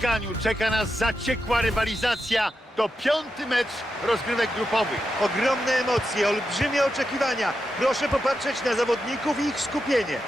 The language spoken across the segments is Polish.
spotkaniu czeka nas zaciekła rywalizacja. To piąty mecz rozgrywek grupowych. Ogromne emocje, olbrzymie oczekiwania. Proszę popatrzeć na zawodników i ich skupienie.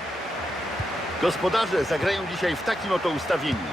Gospodarze zagrają dzisiaj w takim oto ustawieniu.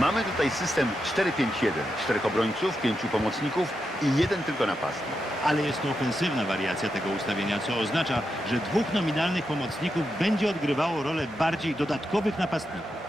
Mamy tutaj system 4-5-1. Czterech obrońców, pięciu pomocników i jeden tylko napastnik. Ale jest to ofensywna wariacja tego ustawienia, co oznacza, że dwóch nominalnych pomocników będzie odgrywało rolę bardziej dodatkowych napastników.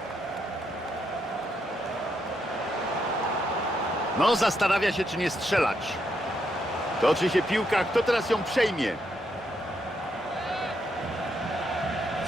No, zastanawia się, czy nie strzelać. Toczy się piłka, kto teraz ją przejmie?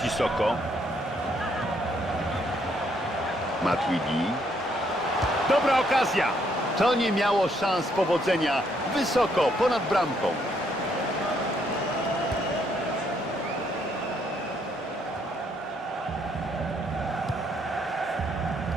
Sisoko. Matuidi. Dobra okazja. To nie miało szans powodzenia. Wysoko, ponad bramką.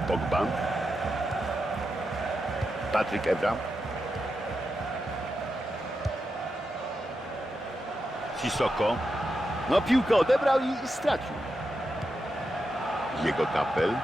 Pogba. Patryk Evra. Sisoko. No piłkę odebrał i stracił. Jego kapel.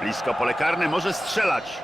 Blisko pole karne, może strzelać.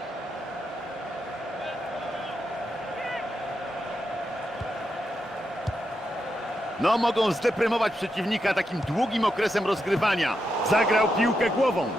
No, mogą zdeprymować przeciwnika takim długim okresem rozgrywania. Zagrał piłkę głową.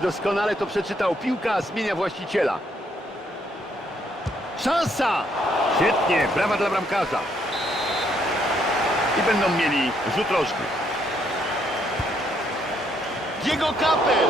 Doskonale to przeczytał. Piłka zmienia właściciela. Szansa! Świetnie, brawa dla bramkarza. I będą mieli rzut rożny. Jego kapel!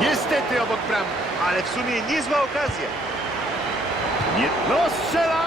Niestety obok bram. Ale w sumie niezła okazja. Nie... No strzela!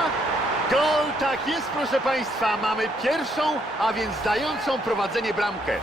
Gol, tak jest proszę Państwa. Mamy pierwszą, a więc dającą prowadzenie bramkę.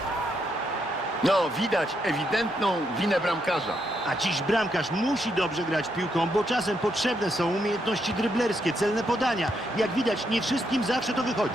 No, widać ewidentną winę bramkarza. A dziś bramkarz musi dobrze grać piłką, bo czasem potrzebne są umiejętności dryblerskie, celne podania. Jak widać, nie wszystkim zawsze to wychodzi.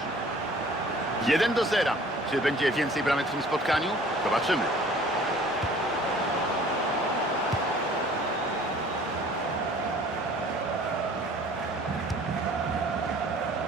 1 do 0. Czy będzie więcej bramek w tym spotkaniu? Zobaczymy.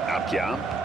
Apia.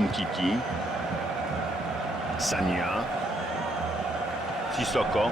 Umtiti. Sania. Sisoko.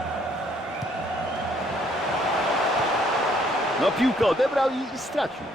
No piłkę odebrał i, stracił.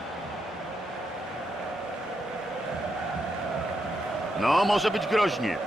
No, może być groźnie.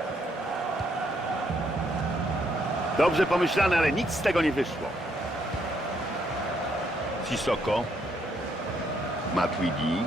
Dobrze pomyślane, ale nic z tego nie wyszło. Sisoko. Matuidi.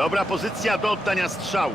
Dobra pozycja do oddania strzału.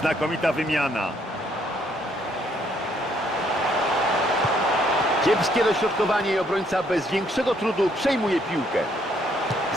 Znakomita wymiana. Kiepskie dośrodkowanie i obrońca bez większego trudu przejmuje piłkę.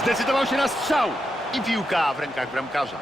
Zdecydował się na strzał i piłka w rękach bramkarza.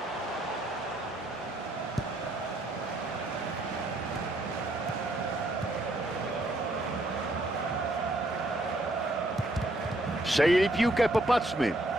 Przejęli piłkę, popatrzmy.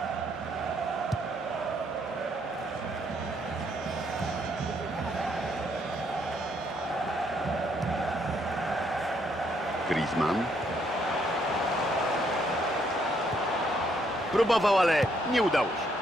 Próbował, ale nie udało się.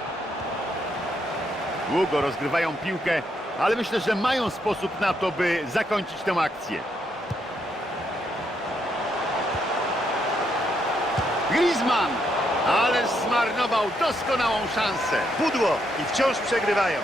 Długo rozgrywają piłkę, ale myślę, że mają sposób na to, by zakończyć tę akcję. Griezmann! Ale zmarnował doskonałą szansę. Pudło i wciąż przegrywają.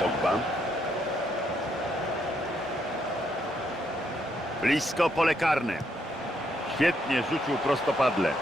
Pogba. Blisko pole karne. Świetnie rzucił prostopadle.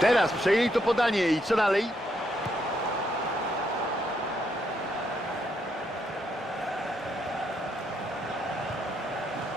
Teraz przejęli to podanie i co dalej?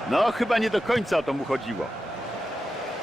No, chyba nie do końca o to mu chodziło.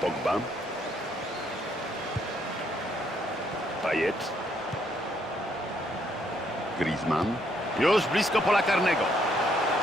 Pogba. Payet. Griezmann. Już blisko pola karnego.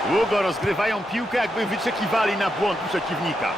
Długo rozgrywają piłkę, jakby wyczekiwali na błąd przeciwnika.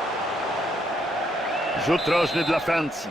Rzut rożny dla Francji.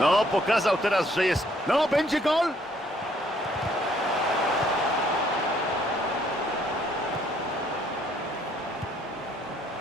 No, pokazał teraz, że jest... No, będzie gol!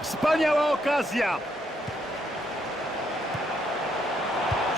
Wspaniała okazja!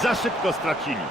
Za szybko stracili.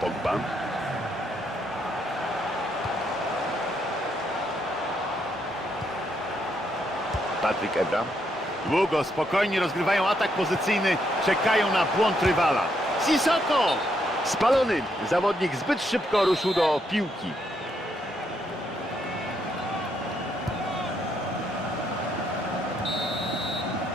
Pogba. Patryk Ebra. Długo, spokojnie rozgrywają atak pozycyjny, czekają na błąd rywala. Sisoko! Spalony. Zawodnik zbyt szybko ruszył do piłki.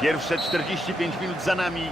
Pierwsze 45 minut za nami.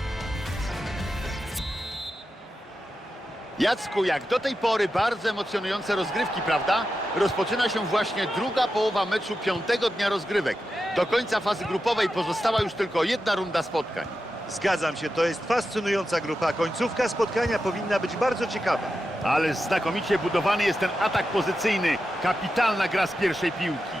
Jacku, jak do tej pory bardzo emocjonujące rozgrywki, prawda? Rozpoczyna się właśnie druga połowa meczu piątego dnia rozgrywek. Do końca fazy grupowej pozostała już tylko jedna runda spotkań. Zgadzam się, to jest fascynująca grupa. Końcówka spotkania powinna być bardzo ciekawa. Ale znakomicie budowany jest ten atak pozycyjny. Kapitalna gra z pierwszej piłki.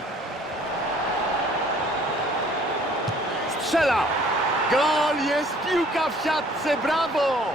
Strzela! Gol! Jest piłka w siatce! Brawo!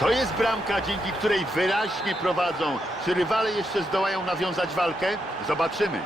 To jest bramka, dzięki której wyraźnie prowadzą. Czy rywale jeszcze zdołają nawiązać walkę? Zobaczymy.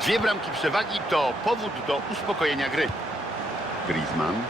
Dwie bramki przewagi to powód do uspokojenia gry. Griezmann.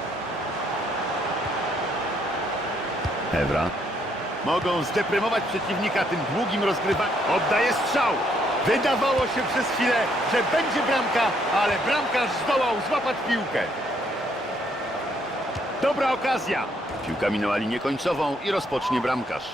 Evra. Mogą zdeprymować przeciwnika tym długim rozgrywaniem. Oddaje strzał. Wydawało się przez chwilę, że będzie bramka, ale bramkarz zdołał złapać piłkę. Dobra okazja. Piłka minęła linię końcową i rozpocznie bramkarz.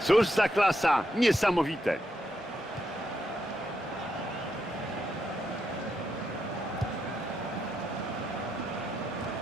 Cóż za klasa, niesamowite.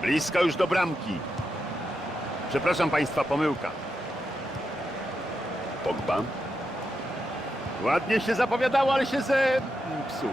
Blisko już do bramki. Przepraszam Państwa, pomyłka. Pogba. Ładnie się zapowiadało, ale się ze... psuło.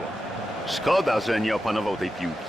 Szkoda, że nie opanował tej piłki.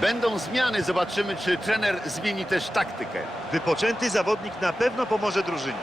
Będą zmiany, zobaczymy, czy trener zmieni też taktykę. Wypoczęty zawodnik na pewno pomoże drużynie.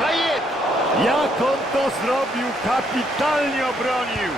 Payet! Jak on to zrobił? Kapitalnie obronił!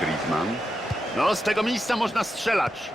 Griezmann. No, z tego miejsca można strzelać.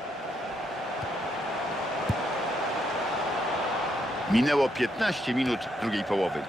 Minęło 15 minut drugiej połowy.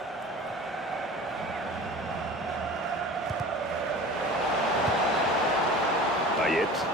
Payet.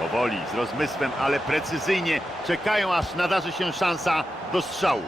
Powoli, z rozmysłem, ale precyzyjnie czekają, aż nadarzy się szansa do strzału.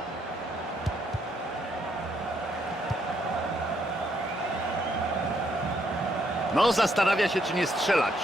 No, zastanawia się, czy nie strzelać.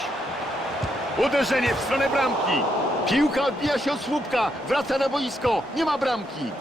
Uderzenie w stronę bramki. Piłka odbija się od słupka, wraca na boisko, nie ma bramki.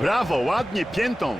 Brawo, ładnie, piętą.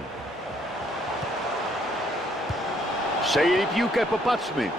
Przejęli piłkę, popatrzmy.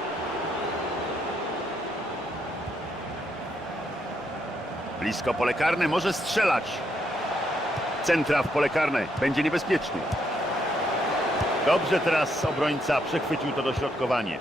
Blisko pole karne, może strzelać. Centra w pole karne, będzie niebezpieczny. Dobrze teraz obrońca przechwycił to dośrodkowanie.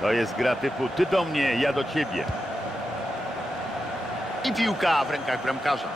To jest gra typu ty do mnie, ja do ciebie. I piłka w rękach bramkarza.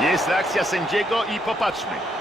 Jest reakcja sędziego i popatrzmy.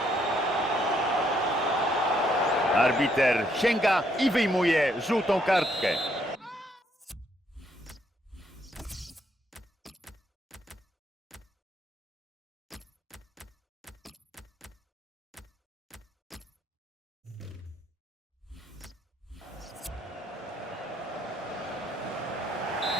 Arbiter sięga i wyjmuje żółtą kartkę.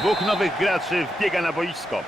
Dwóch nowych graczy wbiega na boisko.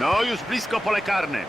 No, już blisko pole karne.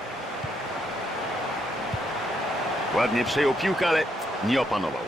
Ładnie przejął piłkę, ale nie opanował.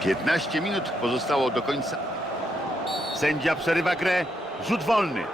Piętnaście minut pozostało do końca. Sędzia przerywa grę. Rzut wolny.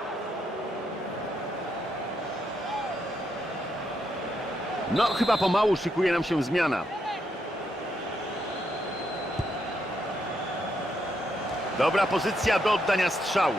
No, chyba pomału szykuje nam się zmiana. Dobra pozycja do oddania strzału.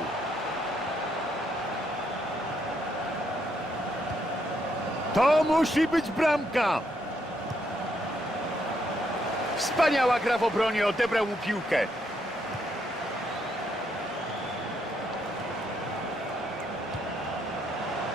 To musi być bramka! Wspaniała gra w obronie, odebrał mu piłkę.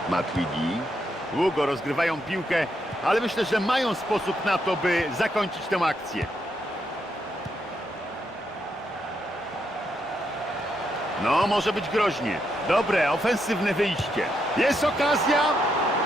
Matuidi. Długo rozgrywają piłkę, ale myślę, że mają sposób na to, by zakończyć tę akcję. No, może być groźnie. Dobre, ofensywne wyjście. Jest okazja.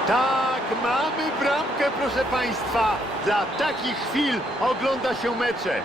Tak, mamy bramkę, proszę Państwa. Dla takich chwil ogląda się mecze.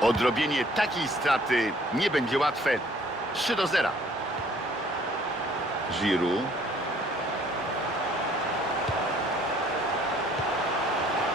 Odrobienie takiej straty nie będzie łatwe. 3 do 0. Giroud.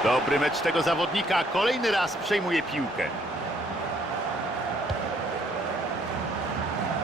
Dobry mecz tego zawodnika. Kolejny raz przejmuje piłkę.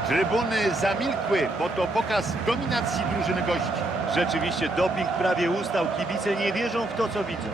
Trybuny zamilkły, bo to pokaz dominacji drużyny gości. Rzeczywiście doping prawie ustał. Kibice nie wierzą w to, co widzą.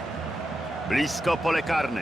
Blisko pole karne.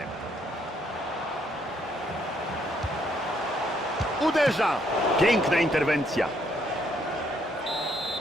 Uderza! Piękna interwencja.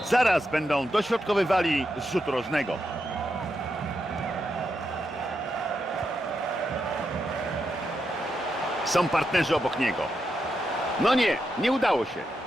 Zaraz będą dośrodkowywali z rzutu rożnego. Są partnerzy obok niego. No nie, nie udało się.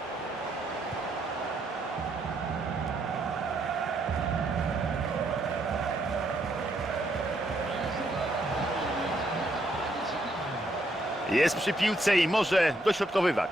Jest przy piłce i może dośrodkowywać.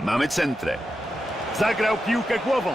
Mamy centrę. Zagrał piłkę głową.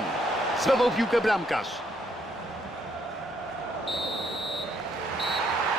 Złapał piłkę bramkarz.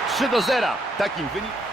3 do 0. Takim wynikiem.